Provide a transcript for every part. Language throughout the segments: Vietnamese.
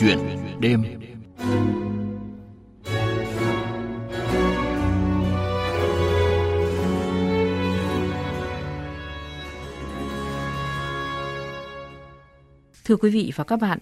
chuyện đêm Thưa quý vị và các bạn,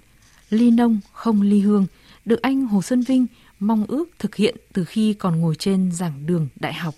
ly nông không ly hương được anh Hồ Xuân Vinh mong ước thực hiện từ khi còn ngồi trên giảng đường đại học.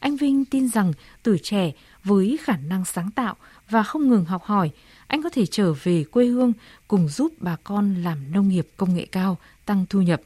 Anh Vinh tin rằng tuổi trẻ với khả năng sáng tạo và không ngừng học hỏi, anh có thể trở về quê hương cùng giúp bà con làm nông nghiệp công nghệ cao, tăng thu nhập.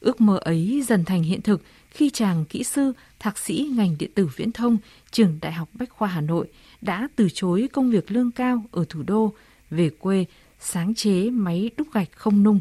Ước mơ ấy dần thành hiện thực khi chàng kỹ sư, thạc sĩ ngành điện tử viễn thông, trường Đại học Bách khoa Hà Nội đã từ chối công việc lương cao ở thủ đô, về quê sáng chế máy đúc gạch không nung.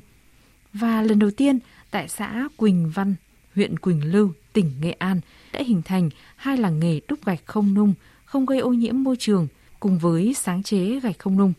Và lần đầu tiên tại xã Quỳnh Văn, huyện Quỳnh Lưu, tỉnh Nghệ An đã hình thành hai làng nghề đúc gạch không nung, không gây ô nhiễm môi trường cùng với sáng chế gạch không nung.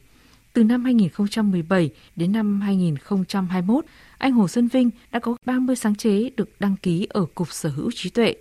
Từ năm 2017 đến năm 2021, anh Hồ Xuân Vinh đã có 30 sáng chế được đăng ký ở Cục Sở hữu trí tuệ.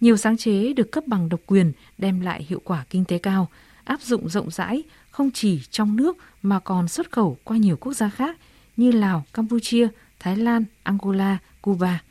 Nhiều sáng chế được cấp bằng độc quyền đem lại hiệu quả kinh tế cao, áp dụng rộng rãi không chỉ trong nước mà còn xuất khẩu qua nhiều quốc gia khác như Lào, Campuchia, Thái Lan, Angola, Cuba.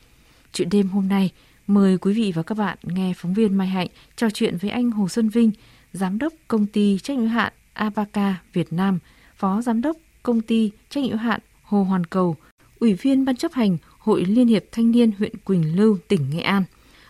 Chuyện đêm hôm nay, mời quý vị và các bạn nghe phóng viên Mai Hạnh trò chuyện với anh Hồ Xuân Vinh, giám đốc công ty trách nhiệm hạn Abaca Việt Nam, phó giám đốc công ty trách nhiệm hạn Hồ Hoàn Cầu, ủy viên ban chấp hành Hội Liên hiệp Thanh niên huyện Quỳnh Lưu, tỉnh Nghệ An.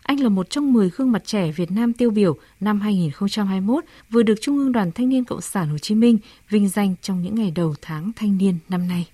Anh là một trong 10 gương mặt trẻ Việt Nam tiêu biểu năm 2021, vừa được Trung ương Đoàn Thanh niên Cộng sản Hồ Chí Minh vinh danh trong những ngày đầu tháng thanh niên năm nay.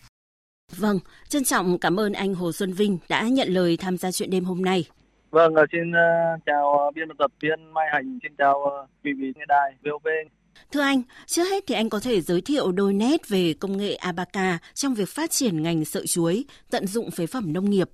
Vâng, trân trọng cảm ơn anh Hồ Xuân Vinh đã nhận lời tham gia chuyện đêm hôm nay. Vâng, xin uh, chào biên tập viên Mai Hành, xin chào quý vị nghe đài VOV. Thưa anh, trước hết thì anh có thể giới thiệu đôi nét về công nghệ Abaca trong việc phát triển ngành sợi chuối, tận dụng phế phẩm nông nghiệp.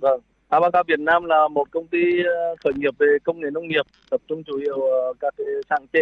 Vâng, Abaca Việt Nam là một công ty ờ, khởi nghiệp về công nghệ nông nghiệp, tập trung chủ yếu các cái sáng chế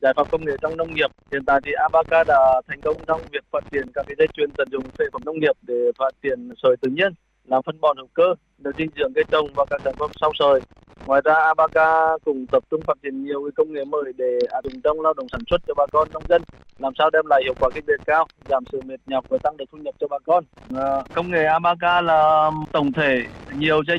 giải pháp công nghệ trong nông nghiệp. Hiện tại thì Abaca đã thành công trong việc phát triển các cái dây chuyền tận dụng phế phẩm nông nghiệp để phát triển sợi tự nhiên, làm phân bón hữu cơ, được dinh dưỡng cây trồng và các sản phẩm sau sợi. Ngoài ra Abaca cũng tập trung phát triển nhiều cái công nghệ mới để à, áp dụng trong lao động sản xuất cho bà con nông dân, làm sao đem lại hiệu quả kinh tế cao, giảm sự mệt nhọc và tăng được thu nhập cho bà con. À, công nghệ Abaca là um, tổng thể nhiều dây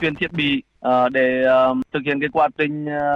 chuyền thiết bị à, để à, thực hiện cái quá trình à,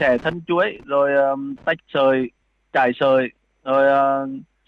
xẻ thân chuối, rồi à, tách sợi, trải sợi, rồi à,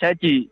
xe chỉ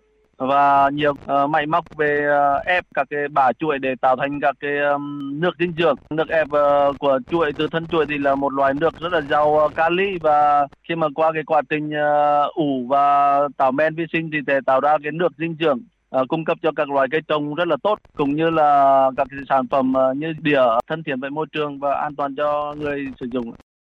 và nhiều uh, máy móc về uh, ép các cái bả chuỗi để tạo thành các cái um, nước dinh dưỡng. Nước ép uh, của chuỗi từ thân chuỗi thì là một loại nước rất là giàu uh, kali và khi mà qua cái quá trình uh, ủ và tạo men vi sinh thì sẽ tạo ra cái nước dinh dưỡng uh, cung cấp cho các loài cây trồng rất là tốt cũng như là các cái sản phẩm uh, như đĩa thân thiện với môi trường và an toàn cho người sử dụng.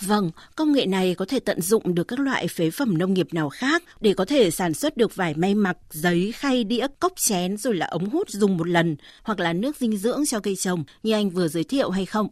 Vâng, công nghệ này có thể tận dụng được các loại phế phẩm nông nghiệp nào khác để có thể sản xuất được vải may mặc, giấy, khay, đĩa, cốc chén rồi là ống hút dùng một lần hoặc là nước dinh dưỡng cho cây trồng như anh vừa giới thiệu hay không?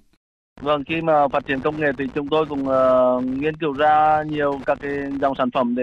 Vâng, khi mà phát triển công nghệ thì chúng tôi cũng uh, nghiên cứu ra nhiều các cái dòng sản phẩm để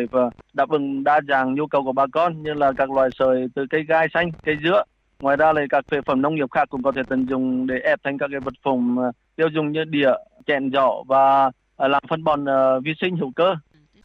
đáp ứng đa dạng nhu cầu của bà con như là các loại sợi từ cây gai xanh, cây dứa. Ngoài ra là các phế phẩm nông nghiệp khác cũng có thể tận dụng để ép thành các cái vật phẩm uh, tiêu dùng như đĩa, chén giỏ và làm phân bón uh, vi sinh hữu cơ.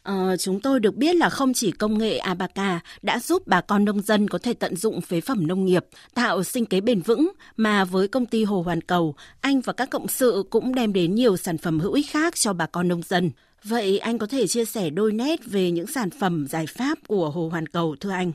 Ờ, chúng tôi được biết là không chỉ công nghệ Abaca đã giúp bà con nông dân có thể tận dụng phế phẩm nông nghiệp, tạo sinh kế bền vững, mà với công ty Hồ Hoàn Cầu, anh và các cộng sự cũng đem đến nhiều sản phẩm hữu ích khác cho bà con nông dân. Vậy anh có thể chia sẻ đôi nét về những sản phẩm giải pháp của Hồ Hoàn Cầu thưa anh?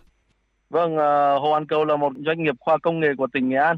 Vâng, uh, Hồ Hoàn Cầu là một doanh nghiệp khoa công nghệ của tỉnh Nghệ An,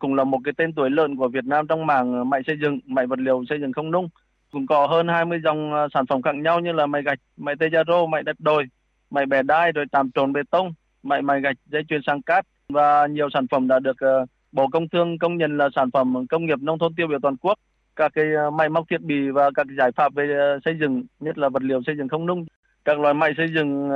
cũng là một cái tên tuổi lớn của Việt Nam trong mảng máy xây dựng, máy vật liệu xây dựng không nung cũng có hơn 20 dòng ờ, sản phẩm khác nhau như là máy gạch, máy tê rô, máy đất đồi, máy bẻ đai rồi tạm trộn bê tông, máy máy gạch dây chuyền sang cát. Và nhiều sản phẩm đã được ờ, Bộ Công Thương công nhận là sản phẩm công nghiệp nông thôn tiêu biểu toàn quốc. Các cái ờ, máy móc thiết bị và các giải pháp về xây dựng, nhất là vật liệu xây dựng không nung, các loại máy xây dựng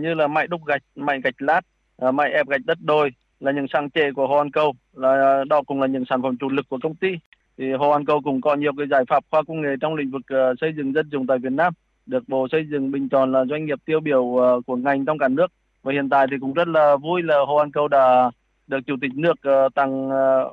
như là máy đúc gạch, máy gạch lát, máy ép gạch đất đồi là những sáng chế của Hoàn Cầu, là đó cũng là những sản phẩm chủ lực của công ty thì Hồ An Cầu cũng có nhiều cái giải pháp khoa công nghệ trong lĩnh vực ờ, xây dựng dân dụng tại Việt Nam. Được Bộ Xây dựng bình chọn là doanh nghiệp tiêu biểu ờ, của ngành trong cả nước. Và hiện tại thì cũng rất là vui là Hồ An Cầu đã được Chủ tịch nước ờ, tặng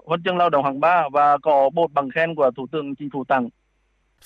huân chương lao động hạng ba và có bột bằng khen của Thủ tướng Chính phủ tặng.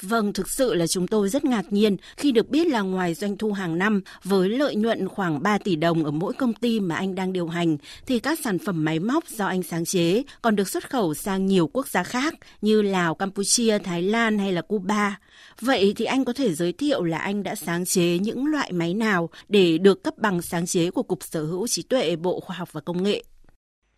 Vâng, thực sự là chúng tôi rất ngạc nhiên khi được biết là ngoài doanh thu hàng năm với lợi nhuận khoảng 3 tỷ đồng ở mỗi công ty mà anh đang điều hành thì các sản phẩm máy móc do anh sáng chế còn được xuất khẩu sang nhiều quốc gia khác như Lào, Campuchia, Thái Lan hay là Cuba. Vậy thì anh có thể giới thiệu là anh đã sáng chế những loại máy nào để được cấp bằng sáng chế của Cục Sở hữu trí tuệ Bộ Khoa học và Công nghệ?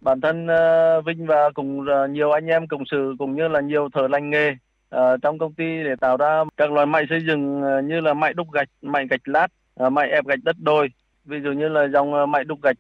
Bản thân ờ, Vinh và cùng ờ, nhiều anh em cộng sự cũng như là nhiều thợ lành nghề Ờ, trong công ty để tạo ra các loại máy xây dựng ờ, như là máy đúc gạch, máy gạch lát, uh, máy ép gạch đất đồi. Ví dụ như là dòng máy đúc gạch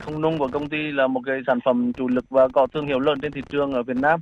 không nung của công ty là một cái sản phẩm chủ lực và có thương hiệu lớn trên thị trường ở Việt Nam.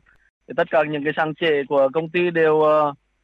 Thì tất cả những cái sáng chế của công ty đều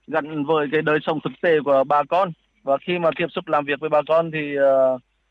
gắn với cái đời sống thực tế của bà con và khi mà tiếp xúc làm việc với bà con thì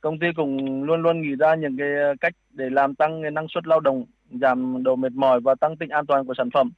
công ty cũng luôn luôn nghĩ ra những cái cách để làm tăng cái năng suất lao động giảm độ mệt mỏi và tăng tính an toàn của sản phẩm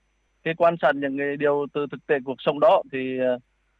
khi quan sát những cái điều từ thực tế cuộc sống đó thì ờ,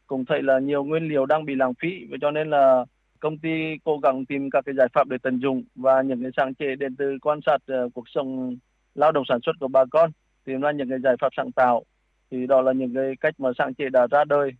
cũng thấy là nhiều nguyên liệu đang bị lãng phí. Và cho nên là công ty cố gắng tìm các cái giải pháp để tận dụng và những cái sáng chế đến từ quan sát uh, cuộc sống lao động sản xuất của bà con. Tìm ra những cái giải pháp sáng tạo. Thì đó là những cái cách mà sáng chế đã ra đời.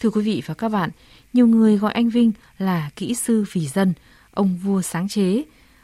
Thưa quý vị và các bạn, nhiều người gọi anh Vinh là kỹ sư vì dân, ông vua sáng chế,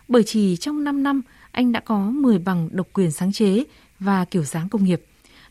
bởi chỉ trong 5 năm anh đã có 10 bằng độc quyền sáng chế và kiểu dáng công nghiệp,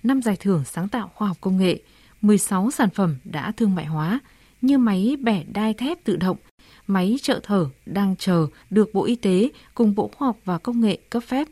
5 giải thưởng sáng tạo khoa học công nghệ, 16 sản phẩm đã thương mại hóa như máy bẻ đai thép tự động, máy trợ thở đang chờ được Bộ Y tế cùng Bộ Khoa học và Công nghệ cấp phép.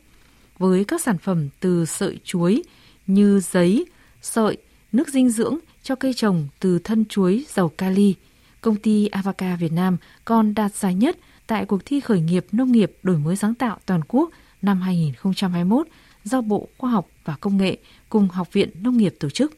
Với các sản phẩm từ sợi chuối như giấy, sợi, nước dinh dưỡng cho cây trồng từ thân chuối giàu kali, công ty Avaca Việt Nam còn đạt giải nhất tại cuộc thi khởi nghiệp nông nghiệp đổi mới sáng tạo toàn quốc năm 2021 do Bộ Khoa học và Công nghệ cùng Học viện Nông nghiệp tổ chức.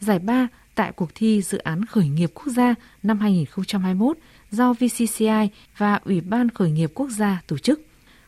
Giải ba tại cuộc thi dự án khởi nghiệp quốc gia năm 2021 do VCCI và Ủy ban khởi nghiệp quốc gia tổ chức.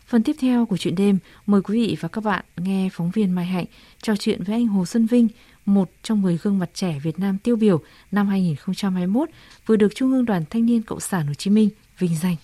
Phần tiếp theo của chuyện đêm, mời quý vị và các bạn nghe phóng viên Mai Hạnh trò chuyện với anh Hồ Xuân Vinh, một trong 10 gương mặt trẻ Việt Nam tiêu biểu năm 2021 vừa được Trung ương Đoàn Thanh niên Cộng sản Hồ Chí Minh vinh danh.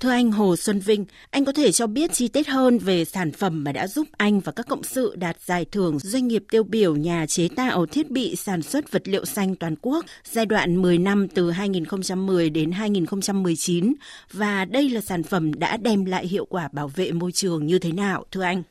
Thưa anh Hồ Xuân Vinh, anh có thể cho biết chi tiết hơn về sản phẩm mà đã giúp anh và các cộng sự đạt giải thưởng doanh nghiệp tiêu biểu nhà chế tạo thiết bị sản xuất vật liệu xanh toàn quốc giai đoạn 10 năm từ 2010 đến 2019 và đây là sản phẩm đã đem lại hiệu quả bảo vệ môi trường như thế nào thưa anh?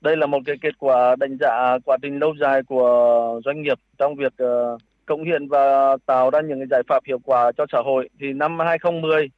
Đây là một cái kết quả đánh giá quá trình lâu dài của doanh nghiệp trong việc ờ, cống cộng hiện và tạo ra những giải pháp hiệu quả cho xã hội. Thì năm 2010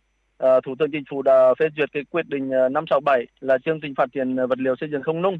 uh, Thủ tướng Chính phủ đã phê duyệt cái quyết định ờ, 567 là chương trình phát triển ờ, vật liệu xây dựng không nung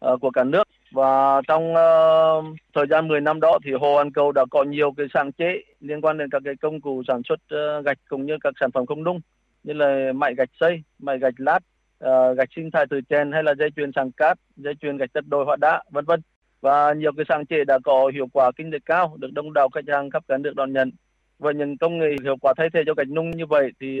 uh, của cả nước và trong uh, thời gian 10 năm đó thì Hồ An Cầu đã có nhiều cái sáng chế liên quan đến các cái công cụ sản xuất uh, gạch cũng như các sản phẩm không nung như là mại gạch xây, mại gạch lát, uh, gạch sinh thái từ chèn hay là dây chuyền sàng cát, dây chuyền gạch đất đồi hóa đá, vân vân. Và nhiều cái sáng chế đã có hiệu quả kinh tế cao, được đông đảo khách hàng khắp cả nước đón nhận. Và những công nghệ hiệu quả thay thế cho gạch nung như vậy thì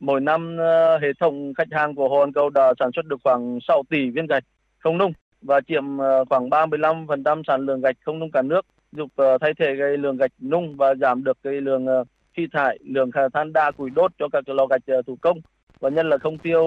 mỗi năm uh, hệ thống khách hàng của Hồ An Cầu đã sản xuất được khoảng 6 tỷ viên gạch không nung và chiếm uh, khoảng 35% sản lượng gạch không nung cả nước, giúp uh, thay thế cái lượng gạch nung và giảm được cái lượng uh, khí thải, lượng than đa củi đốt cho các lò gạch thủ công và nhân là không tiêu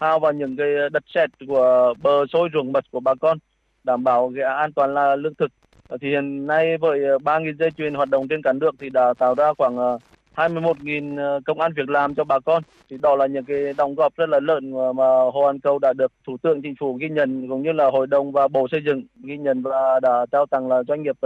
hao vào những cái đất sét của bờ sôi ruộng mật của bà con, đảm bảo cái an toàn là lương thực. Ờ, thì hiện nay với ờ, 3.000 dây chuyền hoạt động trên cả nước thì đã tạo ra khoảng ờ, 21.000 công an việc làm cho bà con thì đó là những cái đóng góp rất là lớn mà Hồ An Cầu đã được Thủ tướng Chính phủ ghi nhận cũng như là Hội đồng và Bộ Xây dựng ghi nhận và đã trao tặng là doanh nghiệp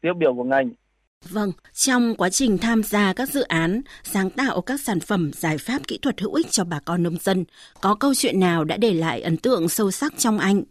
tiêu biểu của ngành. Vâng, trong quá trình tham gia các dự án, sáng tạo các sản phẩm, giải pháp kỹ thuật hữu ích cho bà con nông dân, có câu chuyện nào đã để lại ấn tượng sâu sắc trong anh?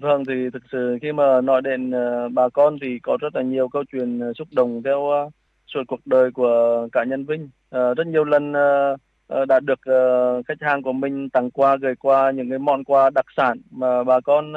Vâng, thì thực sự khi mà nói đến uh, bà con thì có rất là nhiều câu chuyện ờ, xúc động theo uh, suốt cuộc đời của cá nhân Vinh. À, rất nhiều lần à, đã được à, khách hàng của mình tặng quà gửi qua những cái món quà đặc sản mà bà con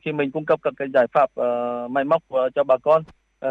khi mình cung cấp các cái giải pháp à, máy móc cho bà con.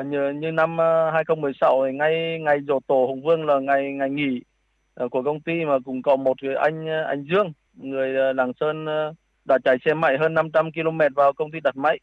Như, như năm 2016 thì ngay ngày dỗ tổ Hùng Vương là ngày ngày nghỉ của công ty mà cũng có một người anh anh Dương người à, Lạng Sơn đã chạy xe máy hơn 500 km vào công ty đặt máy,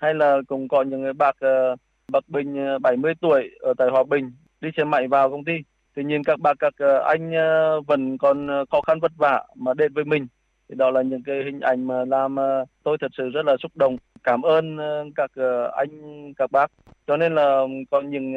hay là cũng có những người bạc ờ, bậc Bình ờ, 70 tuổi ở tại Hòa Bình đi xe máy vào công ty. Thì nhìn các bà các ờ, anh vẫn còn khó khăn vất vả mà đến với mình. Thì đó là những cái hình ảnh mà làm tôi thật sự rất là xúc động. Cảm ơn các anh, các bác. Cho nên là còn những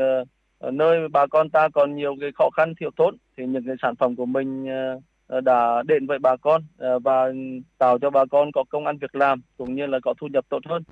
nơi bà con ta còn nhiều cái khó khăn thiếu thốn, thì những cái sản phẩm của mình Ờ, đã đến với bà con ờ, và tạo cho bà con có công ăn việc làm, cũng như là có thu nhập tốt hơn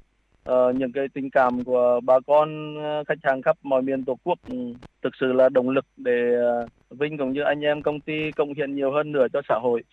ờ, những cái tình cảm của bà con khách hàng khắp mọi miền tổ quốc ừ, thực sự là động lực để Vinh cũng như anh em công ty công hiến nhiều hơn nữa cho xã hội.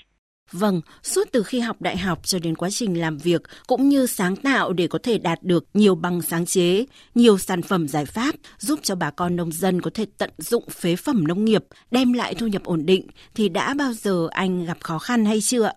Vâng, suốt từ khi học đại học cho đến quá trình làm việc cũng như sáng tạo để có thể đạt được nhiều bằng sáng chế, nhiều sản phẩm giải pháp giúp cho bà con nông dân có thể tận dụng phế phẩm nông nghiệp, đem lại thu nhập ổn định thì đã bao giờ anh gặp khó khăn hay chưa?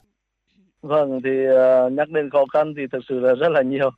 Vâng, thì ờ, nhắc đến khó khăn thì thực sự là rất là nhiều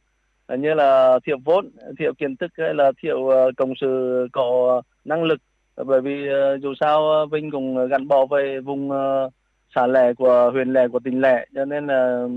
ờ, như là thiếu vốn, thiếu kiến thức hay là thiếu ờ, công sự có năng lực bởi vì dù sao Vinh cũng gắn bó về vùng xã lẻ của huyện lẻ của tỉnh lẻ cho nên là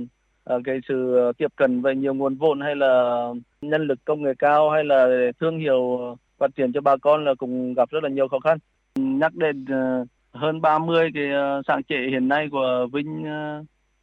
ờ, cái sự tiếp cận về nhiều nguồn vốn hay là nhân lực công nghệ cao hay là thương hiệu phát triển cho bà con là cũng gặp rất là nhiều khó khăn. Nhắc đến ờ, hơn 30 cái ờ, sáng chế hiện nay của Vinh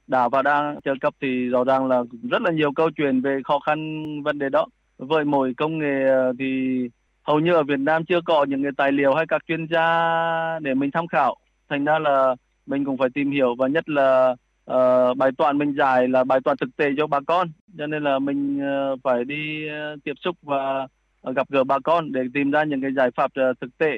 đã và đang trợ cấp thì rõ ràng là rất là nhiều câu chuyện về khó khăn, vấn đề đó. Với mỗi công nghệ thì hầu như ở Việt Nam chưa có những cái tài liệu hay các chuyên gia để mình tham khảo. Thành ra là mình cũng phải tìm hiểu và nhất là uh, bài toán mình giải là bài toán thực tế cho bà con. Cho nên là mình uh, phải đi uh, tiếp xúc và uh, gặp gỡ bà con để tìm ra những cái giải pháp uh, thực tế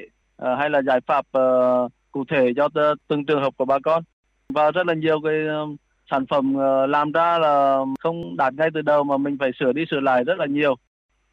uh, hay là giải pháp uh, cụ thể cho từng trường hợp của bà con. Và rất là nhiều cái uh, sản phẩm uh, làm ra là không đạt ngay từ đầu mà mình phải sửa đi sửa lại rất là nhiều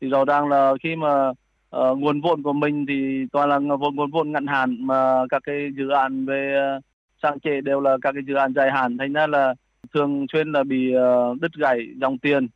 thì rõ ràng là khi mà uh, nguồn vốn của mình thì toàn là nguồn nguồn vốn ngắn hạn mà các cái dự án về uh, sáng chế đều là các cái dự án dài hạn. Thành ra là thường xuyên là bị ờ, đứt gãy dòng tiền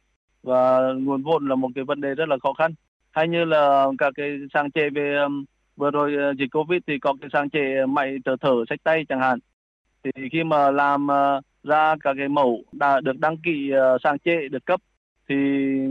và nguồn vốn là một cái vấn đề rất là khó khăn. Hay như là các cái sáng chế về vừa rồi ờ, dịch covid thì có cái sáng chế máy thở thở sách tay chẳng hạn. Thì khi mà làm ờ, ra các cái mẫu đã được đăng ký sáng chế được cấp thì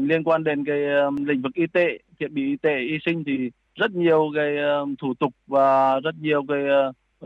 liên quan đến cái lĩnh vực y tế, thiết bị y tế, y sinh thì rất nhiều cái thủ tục và rất nhiều cái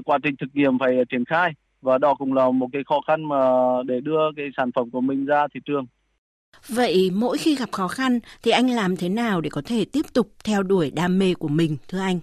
quá trình thực nghiệm phải triển khai và đó cũng là một cái khó khăn mà để đưa cái sản phẩm của mình ra thị trường. Vậy mỗi khi gặp khó khăn thì anh làm thế nào để có thể tiếp tục theo đuổi đam mê của mình thưa anh?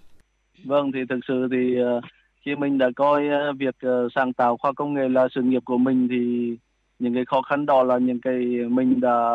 Vâng thì thực sự thì uh, khi mình đã coi ờ, việc ờ, sáng tạo khoa công nghệ là sự nghiệp của mình thì những cái khó khăn đó là những cái mình đã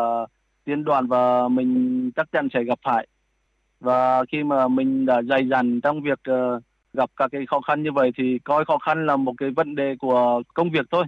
tiên đoán và mình chắc chắn sẽ gặp phải và khi mà mình đã dày dặn trong việc ờ, gặp các cái khó khăn như vậy thì coi khó khăn là một cái vấn đề của công việc thôi.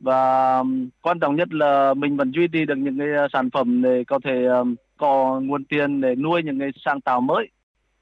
Và um, quan trọng nhất là mình vẫn duy trì được những cái uh, sản phẩm để có thể um, có nguồn tiền để nuôi những cái sáng tạo mới.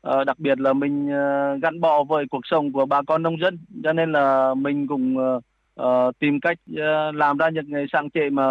Ờ, đặc biệt là mình ờ, gắn bó với cuộc sống của bà con nông dân. Cho nên là mình cũng uh, tìm cách làm ra những cái sáng chế mà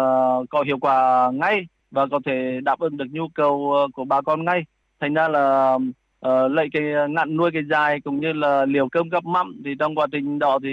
có hiệu quả ngay và có thể đáp ứng được nhu cầu của bà con ngay. Thành ra là um, uh, lấy cái ờ, ngặn nuôi cái dài cũng như là liều cơm gấp mắm thì trong quá trình đó thì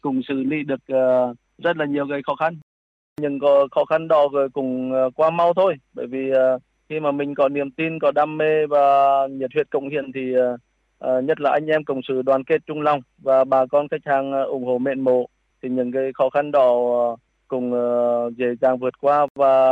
cũng xử lý được uh, rất là nhiều cái khó khăn. Những khó khăn đó cũng qua mau thôi bởi vì uh, khi mà mình có niềm tin có đam mê và nhiệt huyết cống hiến thì uh, nhất là anh em cộng sự đoàn kết trung lòng và bà con khách hàng ủng hộ mện mộ thì những cái khó khăn đó uh, cùng uh, dễ dàng vượt qua và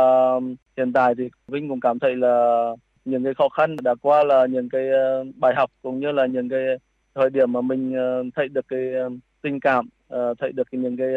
hiện tại thì Vinh cũng cảm thấy là những cái khó khăn đã qua là những cái uh, bài học cũng như là những cái thời điểm mà mình uh, thấy được cái uh, tình cảm thấy được những cái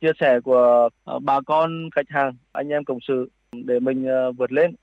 chia sẻ của bà con khách hàng anh em cộng sự để mình vượt lên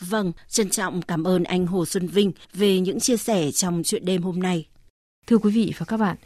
Vâng, trân trọng cảm ơn anh Hồ Xuân Vinh về những chia sẻ trong chuyện đêm hôm nay. Thưa quý vị và các bạn,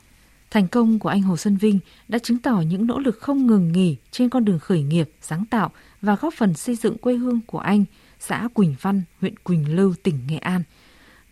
thành công của anh Hồ Xuân Vinh đã chứng tỏ những nỗ lực không ngừng nghỉ trên con đường khởi nghiệp, sáng tạo và góp phần xây dựng quê hương của anh, xã Quỳnh Văn, huyện Quỳnh Lưu, tỉnh Nghệ An.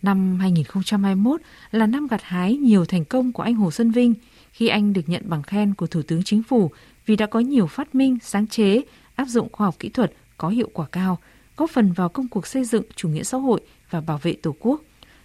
Năm 2021 là năm gặt hái nhiều thành công của anh Hồ Xuân Vinh khi anh được nhận bằng khen của Thủ tướng Chính phủ vì đã có nhiều phát minh, sáng chế, áp dụng khoa học kỹ thuật có hiệu quả cao – góp phần vào công cuộc xây dựng chủ nghĩa xã hội và bảo vệ Tổ quốc.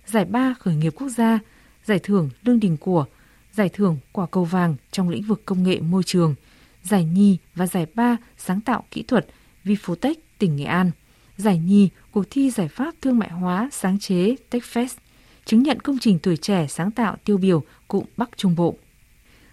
Giải ba khởi nghiệp quốc gia, giải thưởng lương đình của, giải thưởng quả cầu vàng trong lĩnh vực công nghệ môi trường, giải nhì và giải ba sáng tạo kỹ thuật Vifotech tỉnh Nghệ An, giải nhì cuộc thi giải pháp thương mại hóa sáng chế TechFest, chứng nhận công trình tuổi trẻ sáng tạo tiêu biểu cụm Bắc Trung Bộ.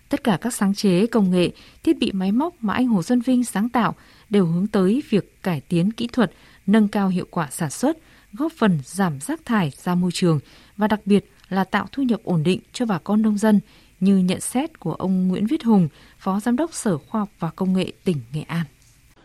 Tất cả các sáng chế, công nghệ, thiết bị máy móc mà anh Hồ Xuân Vinh sáng tạo đều hướng tới việc cải tiến kỹ thuật, nâng cao hiệu quả sản xuất, góp phần giảm rác thải ra môi trường và đặc biệt là tạo thu nhập ổn định cho bà con nông dân như nhận xét của ông Nguyễn Viết Hùng, Phó Giám đốc Sở Khoa học và Công nghệ tỉnh Nghệ An.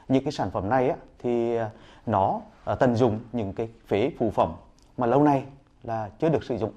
Những cái sản phẩm này á, thì ờ, nó ờ, tận dụng những cái phế phụ phẩm mà lâu nay là chưa được sử dụng.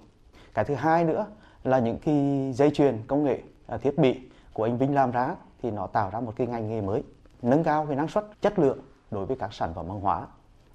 Cái thứ hai nữa là những cái dây chuyền công nghệ ờ, thiết bị của anh Vinh làm ra thì nó tạo ra một cái ngành nghề mới, nâng cao cái năng suất, chất lượng đối với các sản phẩm hàng hóa,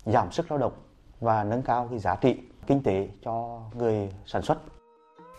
giảm sức lao động và nâng cao cái giá trị kinh tế cho người sản xuất.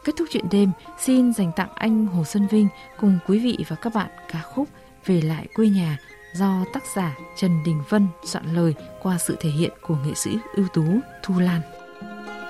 Kết thúc chuyện đêm, xin dành tặng anh Hồ Xuân Vinh cùng quý vị và các bạn ca khúc Về lại quê nhà do tác giả Trần Đình Vân soạn lời qua sự thể hiện của nghệ sĩ ưu tú Thu Lan.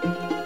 đón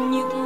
những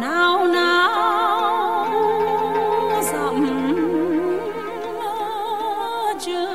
nào nào dặm trường.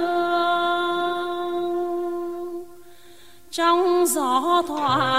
Trong gió thoảng